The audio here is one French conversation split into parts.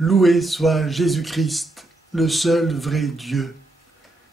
Loué soit Jésus-Christ, le seul vrai Dieu.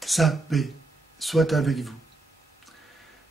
Sa paix soit avec vous.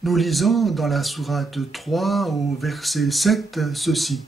Nous lisons dans la sourate 3 au verset 7 ceci.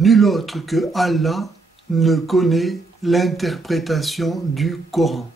Nul autre que Allah ne connaît l'interprétation du Coran.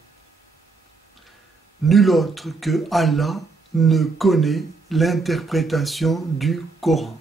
Nul autre que Allah ne connaît l'interprétation du Coran.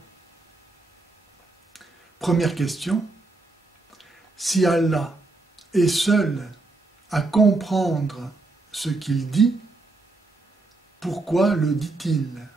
Première question. Si Allah est seul à comprendre ce qu'il dit, pourquoi le dit-il?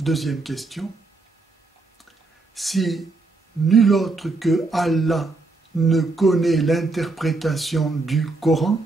Deuxième question. Si nul autre que Allah ne connaît l'interprétation du Coran,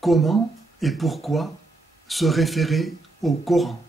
comment et pourquoi se référer au Coran?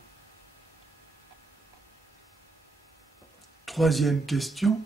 Troisième question.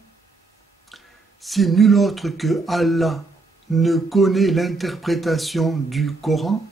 Si nul autre que Allah ne connaît l'interprétation du Coran,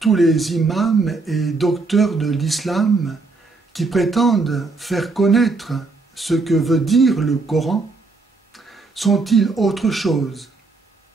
tous les imams et docteurs de l'islam qui prétendent faire connaître ce que veut dire le Coran sont-ils autre chose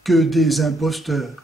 que des imposteurs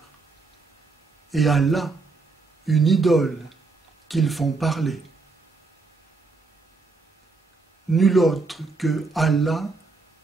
Et Allah, une idole qu'ils font parler? Nul autre que Allah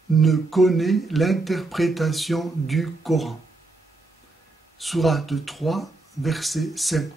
ne connaît l'interprétation du Coran. Sourate 3, verset 7.